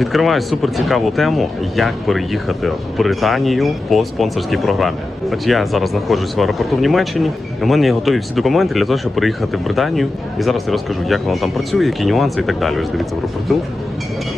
Відкриваю супер цікаву тему, як переїхати в Британію по спонсорській програмі. От я зараз знаходжусь в аеропорту в Німеччині. У мене є готові всі документи для того, щоб переїхати в Британію. І зараз я розкажу, як воно там працює, які нюанси і так далі. Ось дивіться в аеропорту.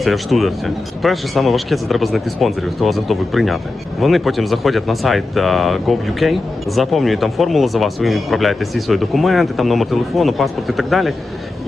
Це в Штутгарті. Перше, саме важке, це треба знайти спонсорів, хто вас готовий прийняти. Вони потім заходять на сайт е, gov.uk, заповнюють там формулу за вас, ви відправляєте всі свої документи, там номер телефону, паспорт і так далі.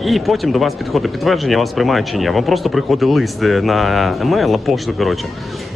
І потім до вас підходить підтвердження, вас приймають чи ні. Вам просто приходить лист е, на емейл, на пошту, коротше.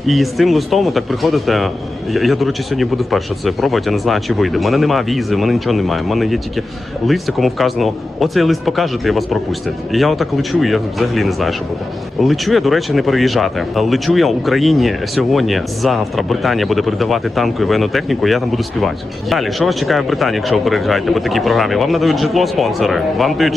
І з цим листом так приходите. Я, я, до речі, сьогодні буду вперше це пробувати, я не знаю, чи вийде. У мене немає візи, у мене нічого немає. У мене є тільки лист, якому вказано, оцей лист покажете і вас пропустять. І я отак лечу, я взагалі не знаю, що буде. Лечу я, до речі, не переїжджати. Лечу я Україні сьогодні, завтра Британія буде передавати танку і воєнну техніку, я там буду співати. Далі, що вас чекає в Британії, якщо ви переїжджаєте по такій програмі? Вам надають житло спонсори, вам дають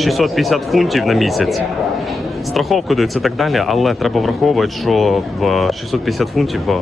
650 фунтів на місяць. Страховку дають і так далі, але треба враховувати, що в 650 фунтів е,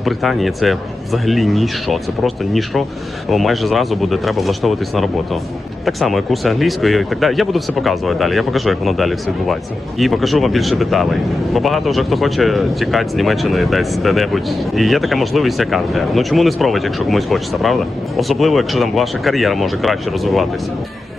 в Британії це взагалі ніщо. Це просто ніщо. Майже зразу буде треба влаштовуватись на роботу. Так само, як курси англійської і так далі. Я буду все показувати далі. Я покажу, як воно далі все відбувається. І покажу вам більше деталей. Бо багато вже хто хоче тікати з Німеччини десь де-небудь. І є така можливість, як Англія. Ну чому не спробувати, якщо комусь хочеться, правда? Особливо, якщо там ваша кар'єра може краще розвиватися.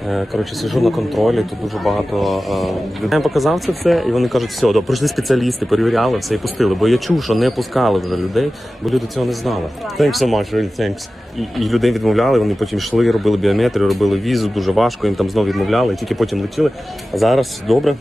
Е, Коротше, сижу на контролі, тут дуже багато е, людей. Я показав це все, і вони кажуть, все, добре, прийшли спеціалісти, перевіряли все і пустили. Бо я чув, що не пускали вже людей, бо люди цього не знали. Thanks so much, really thanks. І, і людей відмовляли, вони потім йшли, робили біометрію, робили візу, дуже важко, їм там знову відмовляли, і тільки потім летіли. А зараз добре,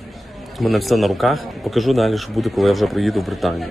у мене все на руках. Покажу далі, що буде, коли я вже приїду в Британію.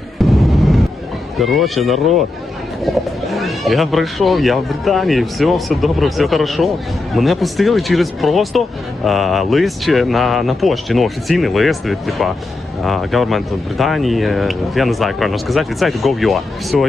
Коротше, народ. Я прийшов, я в Британії, все, все добре, все хорошо. Мене пустили через просто а, лист на, на пошті. Ну, офіційний лист від типа government Британії. Я не знаю, як правильно сказати, від сайту Gov.ua. Все, я